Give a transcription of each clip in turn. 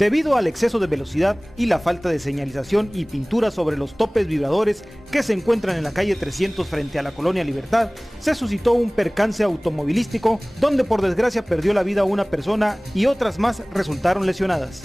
Debido al exceso de velocidad y la falta de señalización y pintura sobre los topes vibradores que se encuentran en la calle 300 frente a la colonia Libertad, se suscitó un percance automovilístico donde por desgracia perdió la vida una persona y otras más resultaron lesionadas.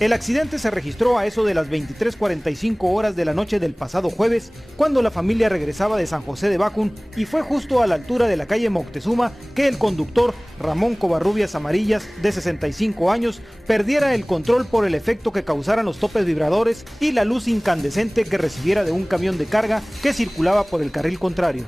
El accidente se registró a eso de las 23.45 horas de la noche del pasado jueves, cuando la familia regresaba de San José de Bacun y fue justo a la altura de la calle Moctezuma que el conductor Ramón Covarrubias Amarillas, de 65 años, perdiera el control por el efecto que causaran los topes vibradores y la luz incandescente que recibiera de un camión de carga que circulaba por el carril contrario.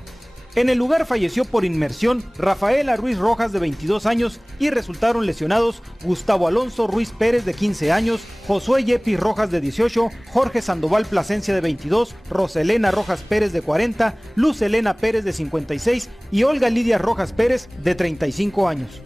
En el lugar falleció por inmersión Rafaela Ruiz Rojas de 22 años y resultaron lesionados Gustavo Alonso Ruiz Pérez de 15 años, Josué Yepi Rojas de 18, Jorge Sandoval Plasencia de 22, Roselena Rojas Pérez de 40, Luz Elena Pérez de 56 y Olga Lidia Rojas Pérez de 35 años.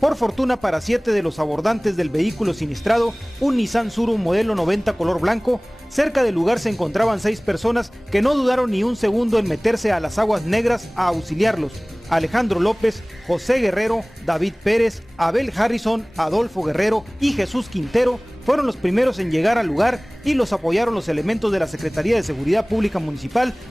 Por fortuna para siete de los abordantes del vehículo siniestrado, un Nissan Suru modelo 90 color blanco, cerca del lugar se encontraban seis personas que no dudaron ni un segundo en meterse a las aguas negras a auxiliarlos. Alejandro López, José Guerrero, David Pérez, Abel Harrison, Adolfo Guerrero y Jesús Quintero fueron los primeros en llegar al lugar y los apoyaron los elementos de la Secretaría de Seguridad Pública Municipal,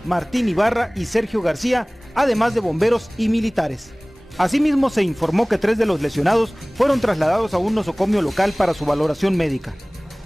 Martín Ibarra y Sergio García, además de bomberos y militares. Asimismo, se informó que tres de los lesionados fueron trasladados a un nosocomio local para su valoración médica.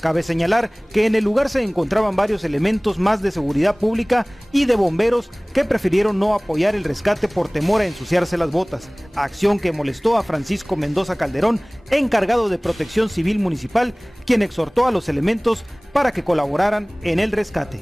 Cabe señalar que en el lugar se encontraban varios elementos más de seguridad pública y de bomberos que prefirieron no apoyar el rescate por temor a ensuciarse las botas, acción que molestó a Francisco Mendoza Calderón, encargado de protección civil municipal, quien exhortó a los elementos para que colaboraran en el rescate.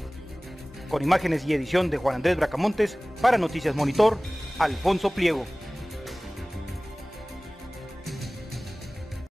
Con imágenes y edición de Juan Andrés Bracamontes, para Noticias Monitor, Alfonso Pliego.